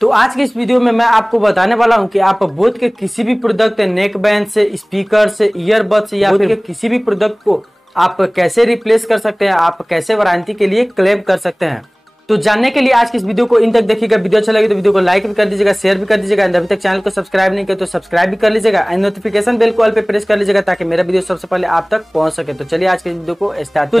तो आज के इस वीडियो में मैं आपको बताने वाला हूँ कि आप बोध के किसी भी प्रोडक्ट नेक बैंड से स्पीकर से ईयरबड्स या फिर किसी भी प्रोडक्ट को आप कैसे रिप्लेस कर सकते हैं आप कैसे वारंटी के लिए क्लेम कर सकते हैं। तो जानने के लिए आज की इस वीडियो को इन तक देखिएगा। वीडियो अच्छा लगे तो वीडियो को लाइक भी कर दीजिएगा शेयर भी कर दीजिएगा अभी तक चैनल को सब्सक्राइब नहीं किया तो सब्सक्राइब भी कर लीजिएगा एंड नोटिफिकेशन बेल को ऑल पे प्रेस कर लीजिएगा ताकि मेरा वीडियो सबसे पहले आप तक पहुँच सके। तो चलिए आज के वीडियो को स्टार्ट तो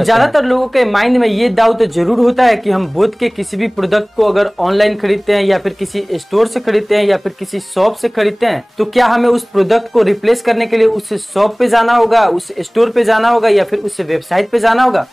ज़्यादातर लोगों के माइंड में ये डाउट ज़रूर होता है कि हम बोध के किसी भी प्रोडक्ट को अगर ऑनलाइन खरीदते हैं या फिर किसी स्टोर से खरीदते हैं या फिर किसी शॉप से खरीदते हैं तो क्या हमें उस प्रोडक्ट को रिप्लेस करने के लिए उस शॉप पे जाना होगा उस स्टोर पे जाना होगा या फिर उस वेबसाइट पे जाना होगा?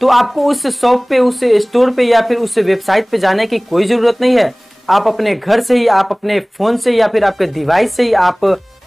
तो आपको उस शॉप पे उस स्टोर पे या फिर उस वेबसाइट पे जाने की कोई ज़रूरत नहीं है। आप अपने घर से ही आप अपने फ़ोन से या फिर आपके डिवाइस से ही आप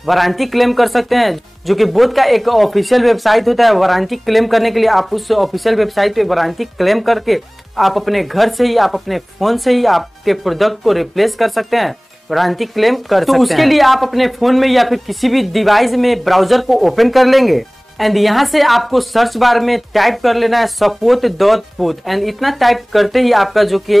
वारंटी क्लेम कर सकते हैं जो कि बोध का एक ऑफिशियल वेबसाइट होता है। वारंटी क्लेम करने के लिए आप उस ऑफिशियल वेबसाइट पे वारंटी क्लेम करके आप अपने घर से ही आप अपने फ़ोन से ही आपके प्रोडक्ट को रिप्लेस कर सकते हैं। वारंटी क्लेम कर तो सकते उसके हैं। लिए आप अपने फ़ोन में या फिर किसी भी डिवाइस में ब्राउज़र को ओपन कर लेंगे। एंड यहाँ से आपको सर्च बार में टाइप कर लेना है सपोर्ट डॉट पोत एंड इतना टाइप करते ही आपका जो कि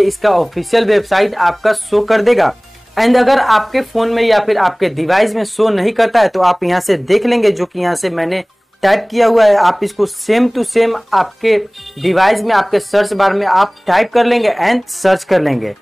इसका ऑफिशियल वेबसाइट आपका शो कर देगा। एंड अगर आपके फ़ोन में या फिर आपके डिवाइस में शो नहीं करता है तो आप यहाँ से देख लेंगे जो कि यहाँ से मैंने टाइप किया हुआ है। आप इसको सेम टू सेम आपके डिवाइस में, आपके सर्च बार में आप टाइप कर लेंगे एंड सर्च कर लेंगे।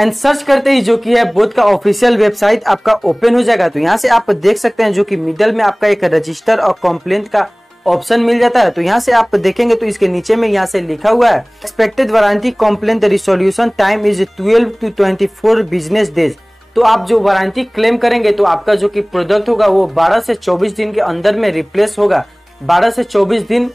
एंड सर्च करते ही जो कि है बोध का ऑफिशियल वेबसाइट आपका ओपन हो जाएगा। तो यहाँ से आप देख सकते हैं जो कि मिडल में आपका एक रजिस्टर और कंप्लेंट का ऑप्शन मिल जाता है। तो यहाँ से आप देखेंगे तो इसके नीचे में यहाँ से लिखा हुआ है expected warranty complaint resolution time is 12 to 24 business days तो आप जो वारंटी क्लेम करेंगे तो आपका जो कि प्रोडक्ट होगा, वो 12 से 24 दिन के अंदर में रिप्लेस होगा। 12 से 24 दिन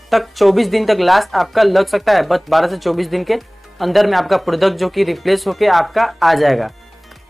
तक 24 दिन तक लास्ट आपका लग सकता है बट 12 से 24 दिन के अंदर में आपका प्रोडक्ट जो कि रिप्लेस होके आपका आ जाएगा।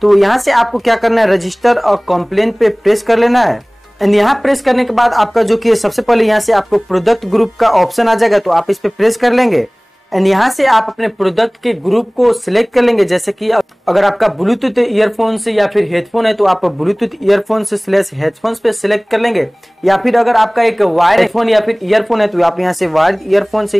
तो यहाँ से आपको क्या करना है? रजिस्टर और कंप्लेन पे प्रेस कर लेना है। एंड यहाँ प्रेस करने के बाद आपका जो कि सबसे पहले यहाँ से आपको प्रोडक्ट ग्रुप का ऑप्शन आ जाएगा तो आप इस पे प्रेस कर लेंगे। एंड यहाँ से आप अपने प्रोडक्ट के ग्रुप को सिलेक्ट कर लेंगे, जैसे कि अगर आपका ब्लूटूथ ईयरफोन से या फिर हेडफोन है तो आप ब्लूटूथ ईयरफोन से स्लेस हेडफोन पे सिलेक्ट कर लेंगे। या फिर अगर आपका एक वायर हेडफोन या फिर ईयरफोन है तो आप यहाँ से वायर ईयरफोन से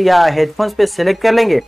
या हेडफोन पे सिलेक्ट कर लेंगे।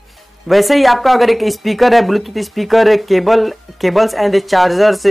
वैसे ही आपका अगर एक स्पीकर है Bluetooth speaker, cable, cables and chargers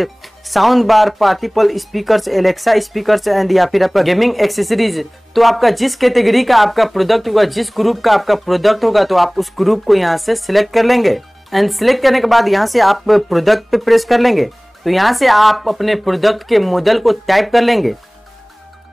sound bar PartyPal speaker Alexa speaker and या फिर आपका गेमिंग एक्सेसरीज तो आपका जिस कैटेगरी का आपका प्रोडक्ट होगा, जिस ग्रुप का आपका प्रोडक्ट होगा तो आप उस ग्रुप को यहाँ से सिलेक्ट कर लेंगे। एंड सिलेक्ट करने के बाद यहाँ से आप प्रोडक्ट पे प्रेस कर लेंगे। तो यहाँ से आप अपने प्रोडक्ट के मॉडल को टाइप कर लेंगे।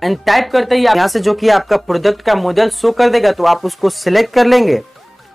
एंड टाइप करते ही यहाँ से जो कि आपका प्रोडक्ट का मॉडल शो कर देगा तो आप उसको सिलेक्ट कर लेंगे।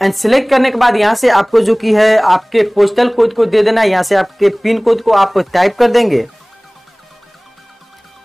एंड सिलेक्ट करने के बाद यहाँ से आपको जो की है, आपके पोस्टल कोड को दे देना, यहाँ से आपके पिन कोड को आप टाइप कर देंगे।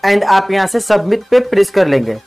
एंड आप यहाँ से सबमिट पे प्रेस कर लेंगे।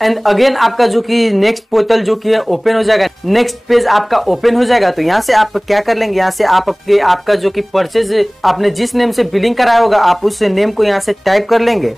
एंड अगेन आपका जो कि नेक्स्ट पोर्टल जो कि है ओपन हो जाएगा। नेक्स्ट पेज आपका ओपन हो जाएगा तो यहाँ से आप क्या कर लेंगे? यहाँ से आप आपके आपका जो कि परचेज आपने जिस नेम से बिलिंग कराया होगा, आप उस नेम को यहाँ से टाइप कर लेंगे।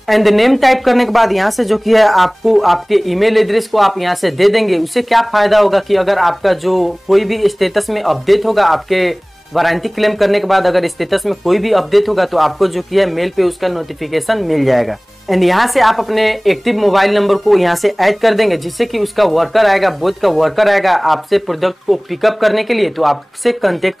एंड नेम टाइप करने के बाद यहाँ से जो कि है, आपको, आपके ईमेल एड्रेस को आप यहाँ से दे देंगे। उससे क्या फ़ायदा होगा कि अगर आपका जो कोई भी स्टेटस में अपडेट होगा, आपके वारंटी क्लेम करने के बाद अगर स्टेटस में कोई भी अपडेट होगा तो आपको जो कि है मेल पे उसका नोटिफिकेशन मिल जाएगा। एंड यहाँ से आप अपने एक्टिव मोबाइल नंबर को यहाँ से ऐड कर देंगे, जिससे कि उसका वर्कर आएगा बोध का वर्कर आएगा आपसे प्रोडक्ट को पिकअप करने के लिए तो आपसे कांटेक्ट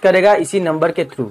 करेगा इसी नंबर के थ्रू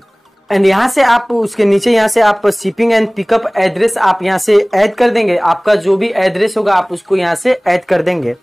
एंड यहाँ से आप उसके नीचे, यहाँ से आप शिपिंग एंड पिकअप एड्रेस आप यहाँ से ऐड कर देंगे। आपका जो भी एड्रेस होगा, आप उसको यहाँ से ऐड कर देंगे।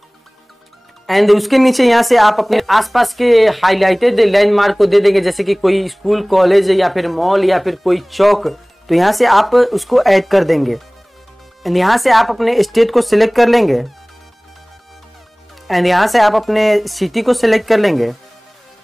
एंड उसके नीचे यहाँ से आप अपने आसपास के हाईलाइटेड लैंडमार्क को दे देंगे, जैसे कि कोई स्कूल कॉलेज या फिर मॉल या फिर कोई चौक तो यहाँ से आप उसको ऐड कर देंगे। एंड यहाँ से आप अपने स्टेट को सिलेक्ट कर लेंगे। एंड यहाँ से आप अपने सिटी को सिलेक्ट कर लेंगे।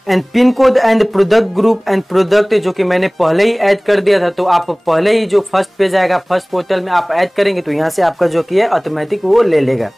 And pin code and product group and product जो कि मैंने पहले ही ऐड कर दिया था तो आप पहले ही जो फ़र्स्ट पेज आएगा फ़र्स्ट पोर्टल में आप ऐड करेंगे तो यहाँ से आपका जो कि है ऑटोमेटिक वो ले लेगा।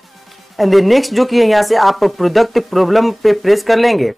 एंड नेक्स्ट जो कि है, यहाँ से आप प्रोडक्ट प्रॉब्लम पे प्रेस कर लेंगे।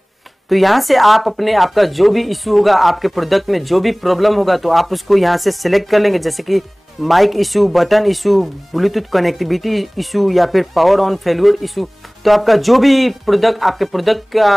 तो यहाँ से आप अपने आपका जो भी इशू होगा, आपके प्रोडक्ट में जो भी प्रॉब्लम होगा तो आप उसको यहाँ से सिलेक्ट कर लेंगे। जैसे कि mic issue button issue Bluetooth connectivity issue या फिर पावर ऑन फेल्यूर इशू तो आपका जो भी प्रोडक्ट आपके प्रोडक्ट का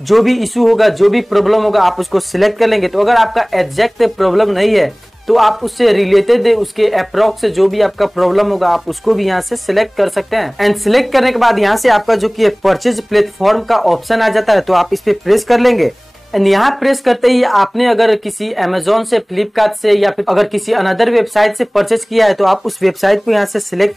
जो भी इशू होगा, जो भी प्रॉब्लम होगा, आप उसको सिलेक्ट कर लेंगे। तो अगर आपका एग्जैक्ट प्रॉब्लम नहीं है तो आप उससे रिलेटेड उसके अप्रोक्स जो भी आपका प्रॉब्लम होगा, आप उसको भी यहाँ से सिलेक्ट कर सकते हैं। एंड सिलेक्ट करने के बाद यहाँ से आपका जो कि परचेज प्लेटफॉर्म का ऑप्शन आ जाता है तो आप इस पे प्रेस कर लेंगे। एंड यहाँ प्रेस करते ही आपने अगर किसी अमेजोन से फ्लिपकार्ट से या फिर अगर किसी अनदर वेबसाइट से परचेज किया है तो आप उस वेबसाइट को यहाँ से सिलेक्ट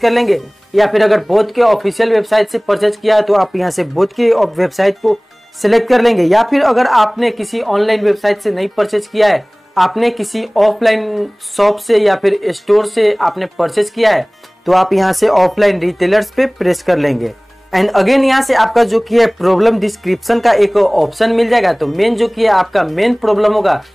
कर लेंगे। या फिर अगर बोध के ऑफिशियल वेबसाइट से परचेज किया है तो आप यहाँ से बोध के वेबसाइट को सिलेक्ट कर लेंगे या फिर अगर आपने किसी ऑनलाइन वेबसाइट से नहीं परचेज किया है, आपने किसी ऑफलाइन शॉप से या फिर स्टोर से आपने परचेज किया है तो आप यहाँ से ऑफलाइन रिटेलर्स पे प्रेस कर लेंगे। एंड अगेन यहाँ से आपका जो कि है प्रॉब्लम डिस्क्रिप्शन का एक ऑप्शन मिल जाएगा। तो मेन जो कि है आपका मेन प्रॉब्लम होगा,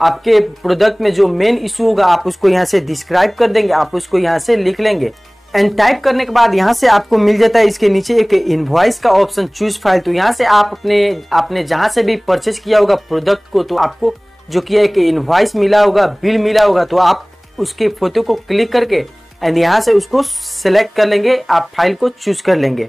आपके प्रोडक्ट में जो मेन इशू होगा, आप उसको यहाँ से डिस्क्राइब कर देंगे, आप उसको यहाँ से लिख लेंगे। एंड टाइप करने के बाद यहाँ से आपको मिल जाता है इसके नीचे एक इनवॉइस का ऑप्शन चूज़ फ़ाइल तो यहाँ से आप अपने, आपने जहाँ से भी परचेज किया होगा प्रोडक्ट को तो आपको जो कि एक इनवॉइस मिला होगा बिल मिला होगा तो आप उसके फ़ोटो को क्लिक करके एंड यहाँ से उसको सेलेक्ट कर लेंगे, आप फ़ाइल को चूज़ कर लेंगे।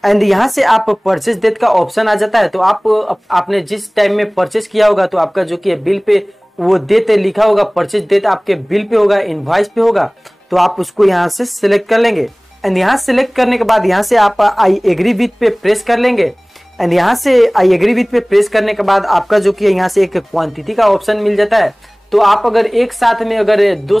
एंड यहाँ से आप परचेज डेट का ऑप्शन आ जाता है तो आप, आपने जिस टाइम में परचेज किया होगा तो आपका जो कि बिल पे वो डेट लिखा होगा परचेज डेट आपके बिल पे होगा इनवाइस पे होगा। तो आप उसको यहाँ से सिलेक्ट कर लेंगे। एंड यहाँ सिलेक्ट करने के बाद यहाँ से आप आई एग्री विथ पे प्रेस कर लेंगे। एंड यहाँ से आई एग्री विथ पे प्रेस करने के बाद आपका जो कि यहाँ से एक क्वांटिटी का ऑप्शन मिल जाता है। तो आप अगर एक साथ में अगर दो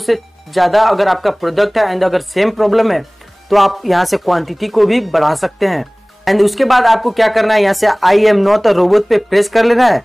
से ज़्यादा अगर आपका प्रोडक्ट है एंड अगर सेम प्रॉब्लम है तो आप यहाँ से क्वांटिटी को भी बढ़ा सकते हैं। एंड उसके बाद आपको क्या करना है? यहाँ से आई एम नॉट रोबोट पे प्रेस कर लेना है।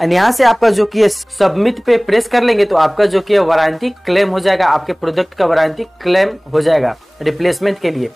एंड यहाँ से आपका जो कि सबमिट पे प्रेस कर लेंगे तो आपका जो कि वारंटी क्लेम हो जाएगा, आपके प्रोडक्ट का वारंटी क्लेम हो जाएगा रिप्लेसमेंट के लिए।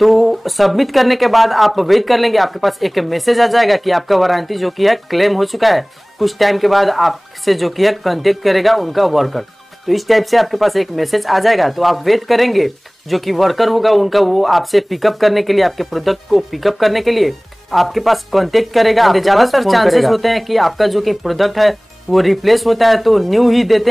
तो सबमिट करने के बाद आप वेट कर लेंगे, आपके पास एक मैसेज आ जाएगा कि आपका वारंटी जो कि है क्लेम हो चुका है। कुछ टाइम के बाद आपसे जो कि है कंटेक्ट करेगा उनका वर्कर तो इस टाइप से आपके पास एक मैसेज आ जाएगा तो आप वेट करेंगे। जो कि वर्कर होगा, उनका वो आपसे पिकअप करने के लिए, आपके प्रोडक्ट को पिकअप करने के लिए। आपके पास कॉन्टेक्ट करेगा ज़्यादातर चांसेस होते हैं कि आपका जो कि प्रोडक्ट है वो रिप्लेस होता है तो न्यू ही देते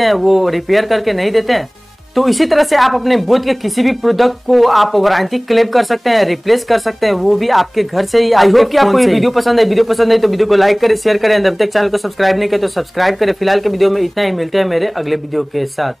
हैं वो रिपेयर करके नहीं देते हैं। तो इसी तरह से आप अपने बोध के किसी भी प्रोडक्ट को आप वारंटी क्लेम कर सकते हैं रिप्लेस कर सकते हैं वो भी आपके घर से ही आई होप कि आपको ये वीडियो पसंद है। वीडियो पसंद है तो वीडियो को लाइक करें शेयर करें जब तक चैनल को सब्सक्राइब नहीं करें तो सब्सक्राइब करें। फ़िलहाल के वीडियो में इतना ही। मिलते हैं मेरे अगले वीडियो के साथ।